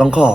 ต้องขอ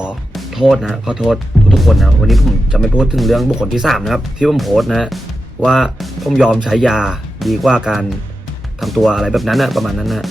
โทษนะขอโทษทุกๆคนนะวันนี้ผมจะไม่พูดถึงเรื่องบุคคลที่สามนะครับ ที่ผมโพสต์นะว่าผมยอมใช้ยาดีกว่าการทำตัวอะไรแบบนั้นนะประมาณนั้นนะ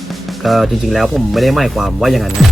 ก็จริง ๆ แล้วผมไม่ได้หมายความว่าอย่างนั้นนะ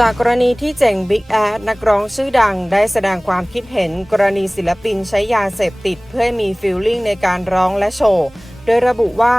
จากกรณีที่เจ๋งบิ๊กแอดนักร้องชื่อดังได้แสดงความคิดเห็นกรณีศิลปินใช้ยาเสพติดเพื่อมีฟีลลิ่งในการร้องและโชว์ โดยระบุว่า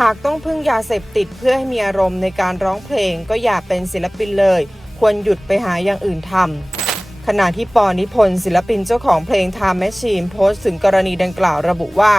หากต้องพึ่งยาเสพติดเพื่อให้มีอารมณ์ในการร้องเพลงก็อย่าเป็นศิลปินเลย ควรหยุดไปหาอย่างอื่นทำขณะที่ปอนิพนธ์ศิลปินเจ้าของเพลง Time Machine โพสต์ถึงกรณีดังกล่าวระบุว่า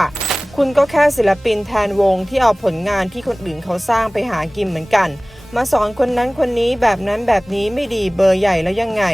คุณก็แค่ศิลปินแทนวงที่เอาผลงานที่คนอื่นเขาสร้างไปหากินเหมือนกัน มาสอนคนนั้นคนนี้แบบนั้นแบบนี้ไม่ดีเบอร์ใหญ่แล้วยังไง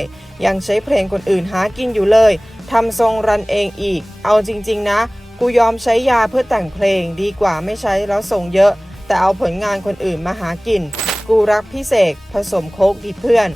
ยังใช้เพลงคนอื่นหากินอยู่เลยทำทรงรันเองอีก เอาจริง ๆ นะ กูยอมใช้ยาเพื่อแต่งเพลงดีกว่าไม่ใช้แล้วส่งเยอะ แต่เอาผลงานคนอื่นมาหากิน กูรักพิเศษผสมโคกดีเพื่อน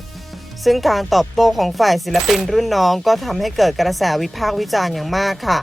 ซึ่งการตอบโต้ของฝ่ายศิลปินรุ่นน้องก็ทำให้เกิดกระแสวิพากษ์วิจารณ์อย่างมากค่ะ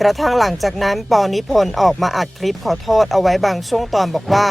กระทั่งหลังจากนั้นปอนิพนธ์ออกมาอัดคลิปขอโทษเอาไว้บางช่วงตอนบอกว่า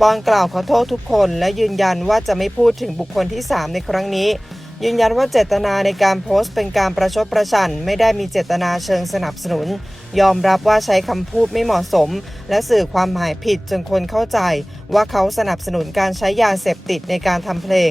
ปอนกล่าวขอโทษทุกคนและยืนยันว่าจะไม่พูดถึงบุคคลที่ 3 ในครั้งนี้ ยืนยันว่าเจตนาในการโพสต์เป็นการประชดประชัน ไม่ได้มีเจตนาเชิงสนับสนุน ยอมรับว่าใช้คำพูดไม่เหมาะสม และสื่อความหมายผิดจนคนเข้าใจ ว่าเขาสนับสนุนการใช้ยาเสพติดในการทำเพลง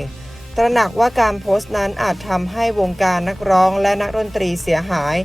ตระหนักว่าการโพสต์นั้นอาจทำให้วงการนักร้องและนักดนตรีเสียหาย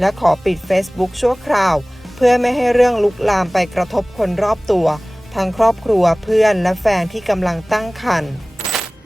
และขอปิด Facebook ชั่วคราว เพื่อไม่ให้เรื่องลุกลามไปกระทบคนรอบตัว ทั้งครอบครัวเพื่อนและแฟนที่กำลังตั้งครรภ์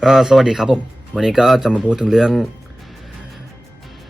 ก็สวัสดีครับผม วันนี้ก็จะมาพูดถึงเรื่อง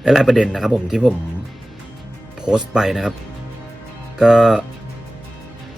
หลายๆประเด็นนะครับ ผมที่ผมโพสต์ไปนะครับ ก็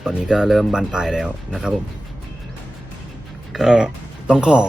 ตอนนี้ก็เริ่มบานปลายแล้วนะครับผม ก็ต้องขอ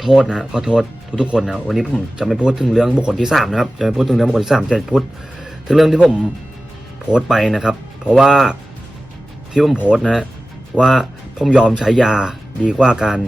โทษนะขอโทษทุกๆคนนะวันนี้ผมจะไม่พูดถึงเรื่องบุคคลที่สามนะครับจะไม่พูดถึงเรื่องบุคคลที่สามจะพูดถึงเรื่องที่ผมโพสต์ไปนะครับ เพราะว่าที่ผมโพสต์นะ ว่าผมยอมใช้ยาดีกว่าการ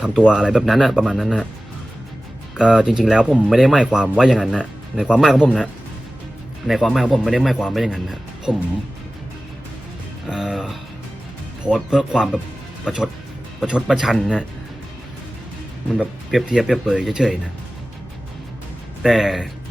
ทำตัวอะไรแบบนั้นนะประมาณนั้นนะก็จริง ๆ แล้วผมไม่ได้หมายความว่าอย่างนั้นนะในความหมายของผมนะในความหมายของผมไม่ได้หมายความว่าอย่างนั้นนะผมเอ่อโพสเพื่อความแบบประชดประชดประชันนะมันแบบเปรียบเทียบเปรียบเปยเฉยๆนะแต่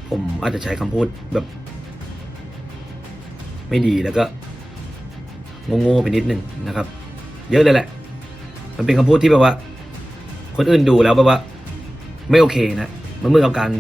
ผมอาจจะใช้คำพูดแบบ ไม่ดีแล้วก็ โง่ๆไปนิดหนึ่งนะครับ เยอะเลยแหละ มันเป็นคำพูดที่แบบว่า คนอื่นดูแล้วแบบว่า ไม่โอเคนะมันเหมือนกับการ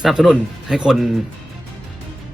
สนับสนุนให้คน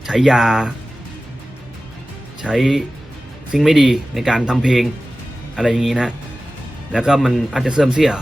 ใช้ยา ใช้สิ่งไม่ดีในการทำเพลงอะไรอย่างนี้นะ แล้วก็มันอาจจะเสื่อมเสีย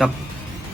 กับ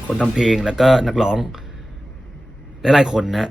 คนทำเพลงแล้วก็นักร้องหลายๆคนนะ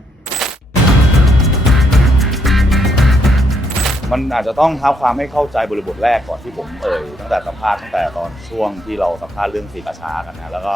มันอาจจะต้องเท้าความให้เข้าใจบริบทแรกก่อนที่ผมเอ่ยตั้งแต่สัมภาษณ์ตั้งแต่ตอนช่วงที่เราสัมภาษณ์เรื่องสีกาชากันนะแล้วก็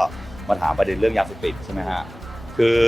มาถามประเด็นเรื่องยาเสพติดใช่ไหมฮะคือ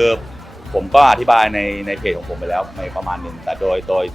ผมก็อธิบายในในเพจของผมไปแล้วในประมาณหนึ่งแต่โดยโดย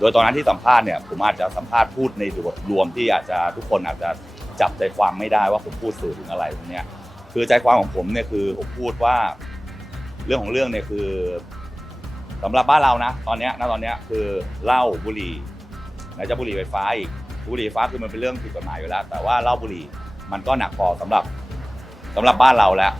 โดยตอนนั้นที่สัมภาษณ์เนี่ยผมอาจจะสัมภาษณ์พูดในบทรวมที่อาจจะทุกคนอาจจะจับใจความไม่ได้ว่าผมพูดสื่อถึงอะไรตรงเนี้ยคือใจความของผมเนี่ยคือผมพูดว่า เรื่องของเรื่องเนี่ยคือสำหรับบ้านเรานะ ตอนเนี้ยณตอนเนี้ยคือเหล้าบุหรี่ ไหนจะบุหรี่ไฟฟ้าอีกบุหรี่ไฟฟ้าคือมันเป็นเรื่องผิดกฎหมายอยู่แล้ว แต่ว่าเหล้าบุหรี่มันก็หนักพอสำหรับสำหรับบ้านเราแล้ว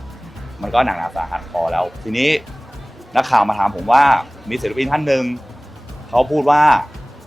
มันก็หนักหนาสาหัสพอแล้ว ทีนี้นักข่าวมาถามผมว่ามีศิลปินท่านหนึ่งเขาพูดว่า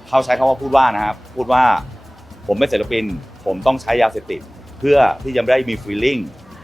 เขาใช้คำว่าพูดว่านะครับพูดว่าผมเป็นศิลปิน ผมต้องใช้ยาเสพติดเพื่อที่จะได้มีฟีลลิ่ง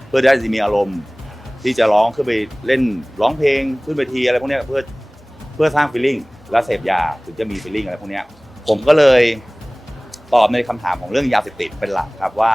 เพื่อได้จะมีอารมณ์ ที่จะร้องขึ้นไปเล่นร้องเพลงขึ้นไปทีอะไรพวกนี้เพื่อเพื่อสร้างฟีลลิ่งและเสพยาถึงจะมีฟีลลิ่งอะไรพวกนี้ ผมก็เลยตอบในคำถามของเรื่องยาเสพติดเป็นหลักครับว่า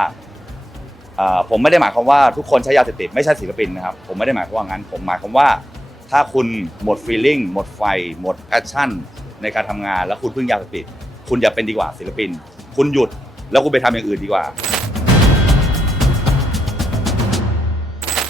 ผมไม่ได้หมายความว่าทุกคนใช้ยาเสพติดไม่ใช่ศิลปินนะครับ ผมไม่ได้หมายความว่างั้น ผมหมายความว่า ถ้าคุณหมดฟีลลิ่งหมดไฟ หมดแพชชั่นในการทำงาน แล้วคุณพึ่งยาเสพติด คุณอย่าเป็นดีกว่าศิลปิน คุณหยุดแล้วคุณไปทำอย่างอื่นดีกว่า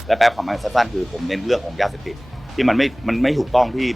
และแปลความหมายสั้นๆคือผมเน้นเรื่องของยาเสพติดที่มันไม่มันไม่ถูกต้องที่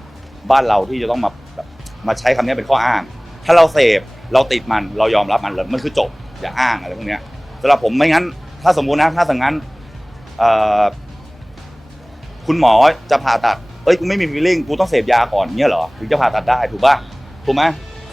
บ้านเราที่จะต้องมาแบบมาใช้คำนี้เป็นข้ออ้าง ถ้าเราเสพเราติดมันเรายอมรับมันแล้วมันคือจบอย่าอ้างอะไรพวกเนี้ยสำหรับผมไม่งั้น ถ้าสมมุตินะถ้าสังงั้นเอ่อคุณหมอจะผ่าตัดเอ้ยกูไม่มีฟีลลิ่งกูต้องเสพยาก่อนเงี้ยเหรอถึงจะผ่าตัดได้ถูกป่ะถูกไหม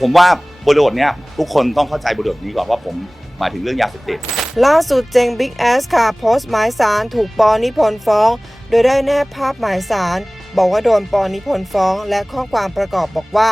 ผมว่าบริบทเนี้ยทุกคนต้องเข้าใจบริบทนี้ก่อนว่าผมหมายถึงเรื่องยาเสพติดล่าสุดเจงบิ๊กแอสค่ะโพสต์หมายสารถูกปอนิพนธ์ฟ้อง โดยได้แนบภาพหมายสาร บอกว่าโดนปอนิพนธ์ฟ้อง และข้อความประกอบบอกว่า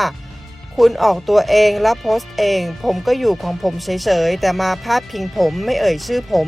คุณออกตัวเองและโพสต์เอง ผมก็อยู่ของผมเฉยๆ แต่มาพาดพิงผมไม่เอ่ยชื่อผม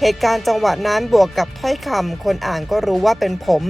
เหตุการณ์จังหวะนั้นบวกกับถ้อยคำคนอ่านก็รู้ว่าเป็นผม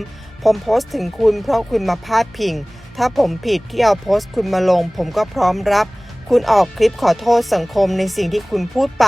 ผมโพสต์ถึงคุณเพราะคุณมาพาดพิง ถ้าผมผิดที่เอาโพสต์คุณมาลง ผมก็พร้อมรับ คุณออกคลิปขอโทษสังคมในสิ่งที่คุณพูดไป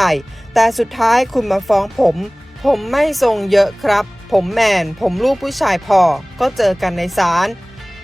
แต่สุดท้ายคุณมาฟ้องผม ผมไม่ทรงเยอะครับ ผมแมน ผมลูกผู้ชายพอ ก็เจอกันในศาล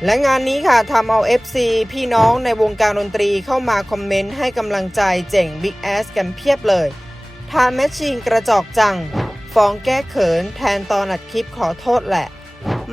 และงานนี้ค่ะทำเอา FC พี่น้องในวงการดนตรีเข้ามาคอมเมนต์ให้กำลังใจเจ๋ง Big Ass กันเพียบเลยทานแมชชีนกระจอกจัง ฟ้องแก้เขินแทนตอนอัดคลิปขอโทษแหละ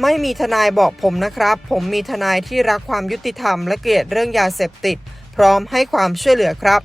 ไม่มีทนายบอกผมนะครับ ผมมีทนายที่รักความยุติธรรมและเกลียดเรื่องยาเสพติด พร้อมให้ความช่วยเหลือครับ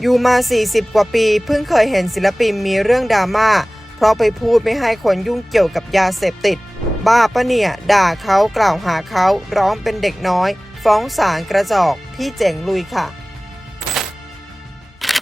อยู่มา 40 กว่าปี เพิ่งเคยเห็นศิลปินมีเรื่องดราม่าเพราะไปพูดไม่ให้คนยุ่งเกี่ยวกับยาเสพติด บ้าปะเนี่ย ด่าเขากล่าวหาเขาร้องเป็นเด็กน้อย ฟ้องศาลกระจอก พี่เจ๋งลุยค่ะ